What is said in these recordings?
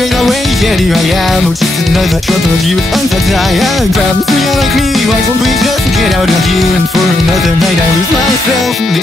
straight away Yet here I am, oh, just another troubled youth Until I am grabbing three like me Why don't we just get out of here? And for another night I lose myself in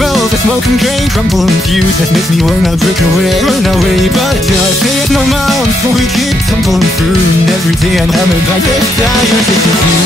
I smell the smoke and drain Crumble and fuse. That makes me wanna break away Run away. But I say it's no mount So we keep tumbling through. And every day I'm hammered by this dire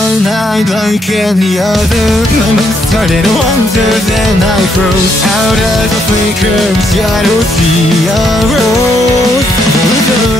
On night like any other Moments started to wonder Then I froze out as a flicker Shadow see a rose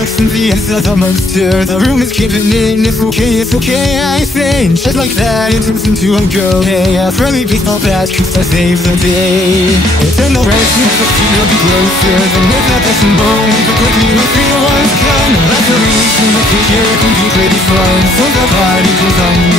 looks and the answer the monster The room is giving in, it's okay, it's okay, I think Just like that, it turns into a girl Hey, a friendly baseball bat keeps us save the day Eternal rest, never seem to be closer Than if that passing moment, but quickly we feel one's kind That's the reason the future can be pretty fun So the party goes on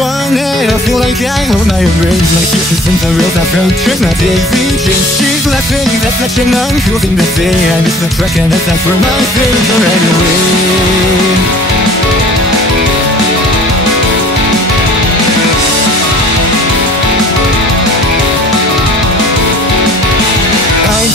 I feel like I hold my own rage My kisses in the real I've road trip My daisy She's laughing, that's such an uncool thing to say I miss the track and that's time for my thing right away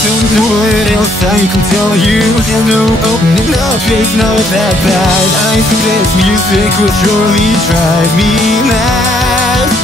don't know what else I can tell you And no opening up is not that bad I think this music will surely drive me mad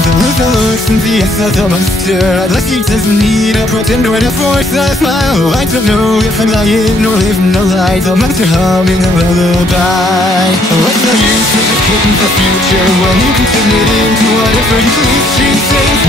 the look looks and the eyes of the monster Like he doesn't need a pretend way to force a smile I don't know if I'm lying or living a lie The monster humming a lullaby. What's the use of just keeping the future When you can submit into whatever you please She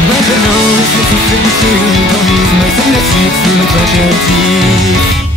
know sincere Believe me, some that seeps through the clench teeth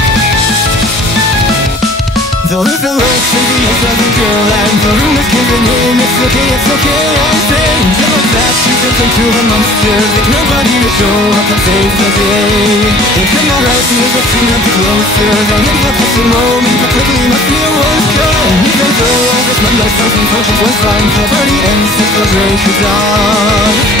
There's no road to the southern girl And the room is giving in It's okay, it's okay, I say Until like that she turns into a monster With nobody to show up and save the day It's in alright, she is a be closer Than in the present moment But quickly my fear was gone Even though all this my life self-inflicted was fine The party ends, it's the of dawn